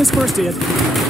His first aid.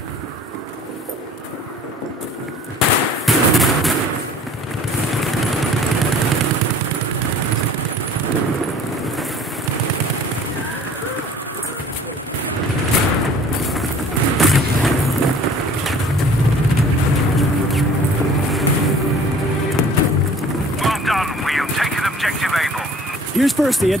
first aid.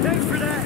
Thanks for that.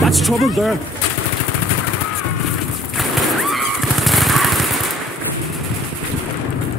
That's trouble there.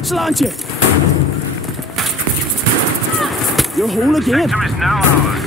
Slant you. You're whole again. Sector is now ours.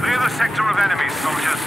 Clear the sector of enemies, soldiers.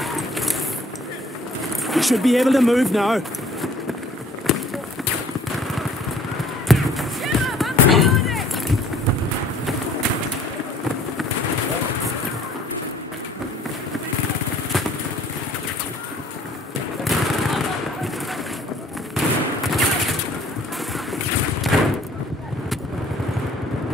You should be able to move now.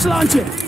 是安全。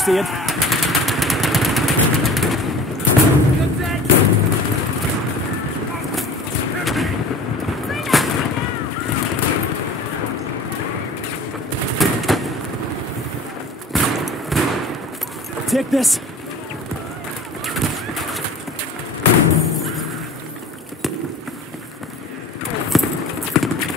Just Ian. Take this.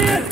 man!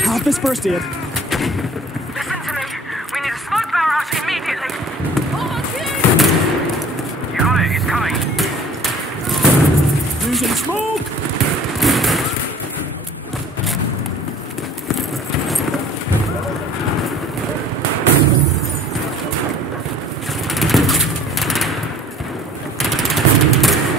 Half his first aid.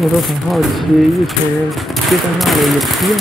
我都很好奇，一群人就在那里有病用？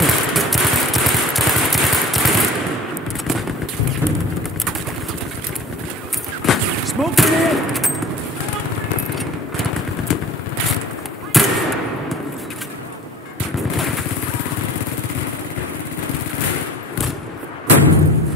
Smoke grenade!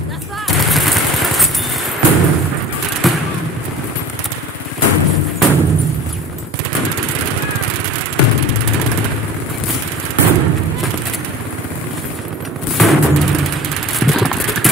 That's that!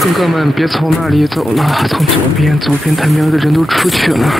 Go 哥哥们，别从那里走了，从左边，左边他喵的人都出去了。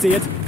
see it.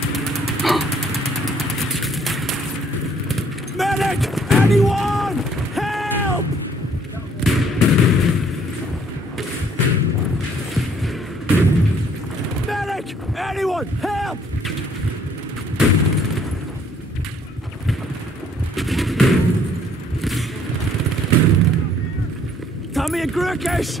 Marques!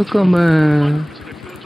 哥哥们，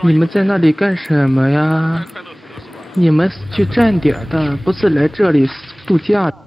你们在那里干什么呀？你们是去站点的，不是来这里度假的。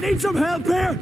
”Need some help here!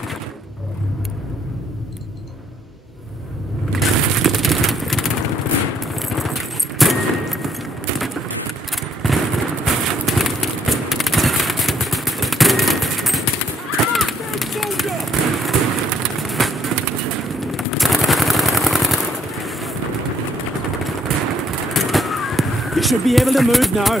You should be able to move now.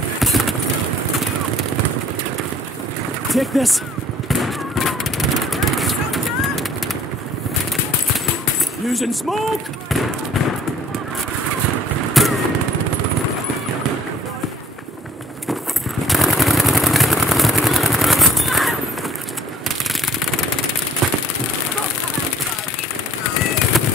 Take this. Using smoke!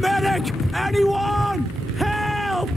Medic! Anyone! Help!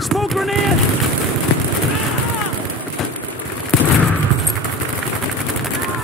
Smoke grenade!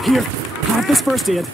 Here, have this first aid.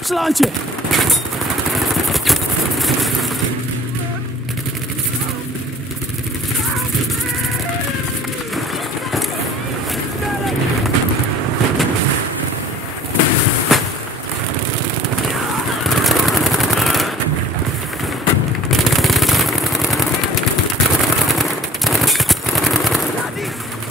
Sláinte!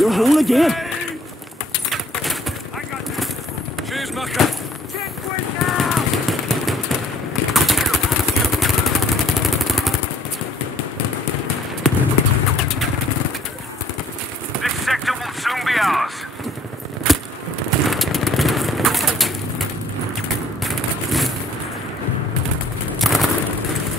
You're whole again.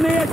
Grenade!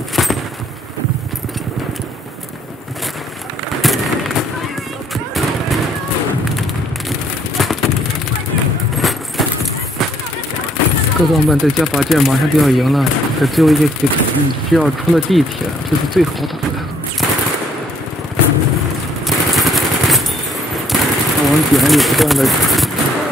哥哥们，这加把劲，马上就要赢了。这最后一个，嗯只要出了地铁，这是最好打的。他往点里不断的，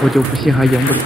我就不信还赢不了。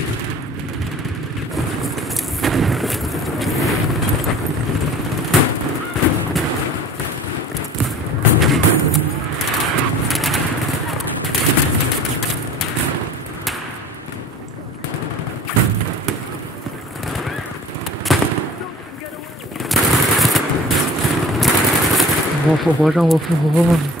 我复活，让我复活。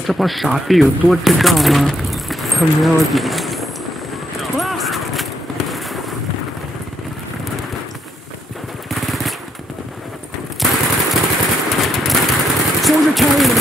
这帮傻逼有多智障吗？他喵的！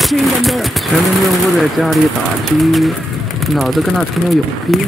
全他妈窝在家里打狙，脑子跟他他妈有病。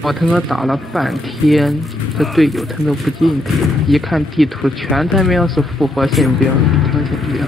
我他妈打了半天。这队友他都不进去，一看地图全他喵是复活宪兵，听见没有？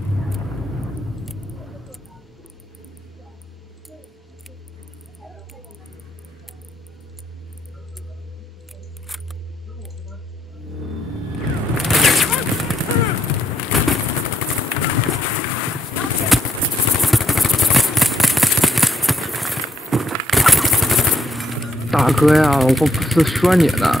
大哥呀，我不是说你呢，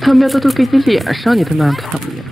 他妈的都给你脸上，你他妈看不见。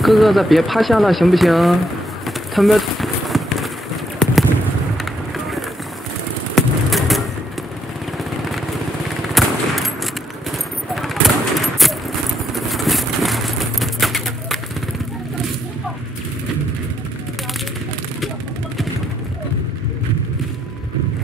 哥哥，咱别趴下了，行不行？他们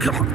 God.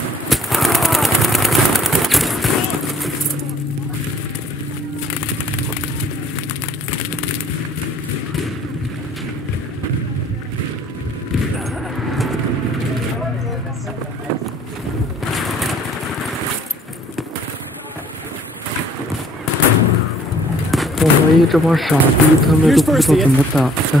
这帮傻逼他们都不知道怎么打的。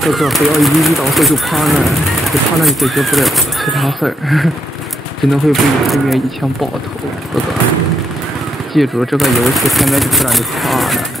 哥哥不要一遇到会就趴那，就趴那你解决不了其他事儿，只能会被对面一枪爆头。哥哥，记住这个游戏现在就不让你趴那。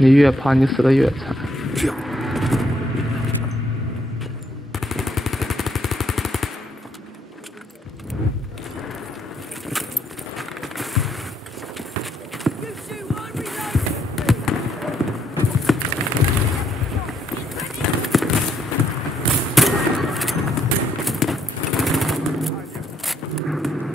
你越怕，你死的越惨。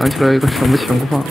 想起来一个什么情况？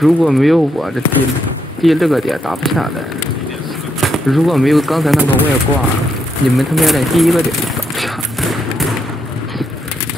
如果没有我这第第六个点打不下来，如果没有刚才那个外挂，你们他妈连第一个点都打不下，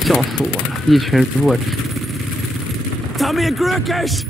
笑死我了！一群弱智。tell me a group is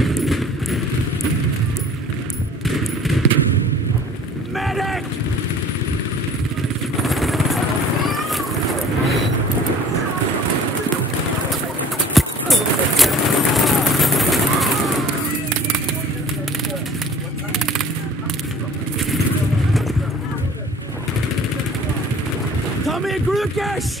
Tommy and Grukish!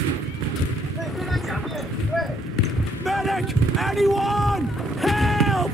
Medic! Anyone! Help!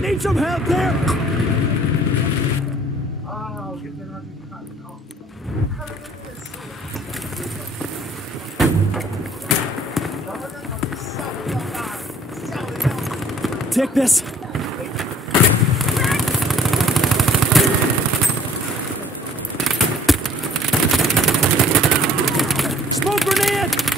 Need some help there! Take this.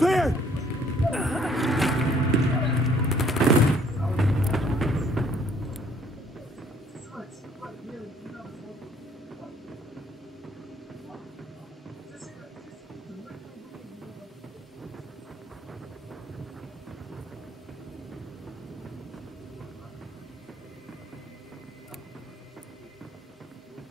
Need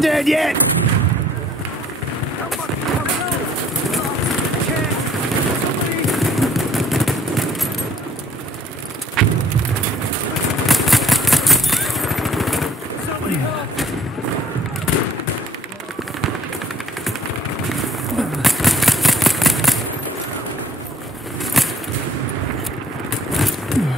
dead yet!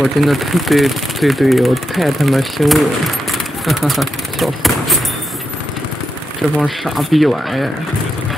我真的太对对队友太他妈羞辱了，哈哈哈，笑死了！这帮傻逼玩意儿，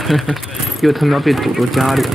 又他妈被堵到家里了，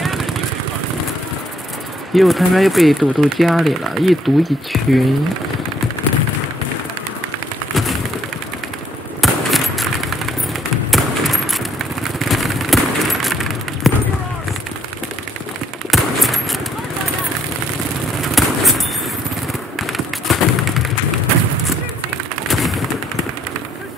又他妈又被堵到家里了，一堵一群。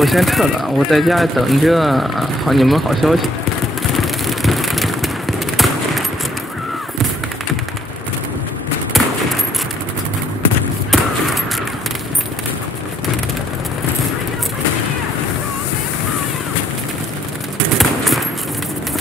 我先撤了，我在家等着，好你们好消息。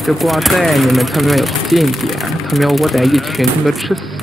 这挂带你们他妈有近点，他妈我在一群他妈吃死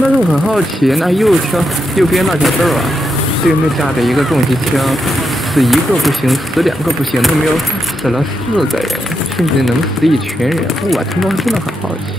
那。我很好奇，那右枪右边那条道啊，对面架着一个重机枪，死一个不行，死两个不行，都没有死了四个人，甚至能死一群人，我他妈真的很好奇，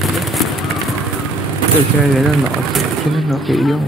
这群人的脑子真的能给用？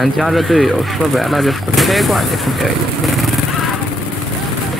咱家这队友说白了就是开挂也是没用，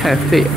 太废了。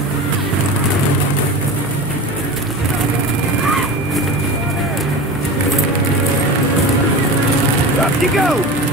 Up you go!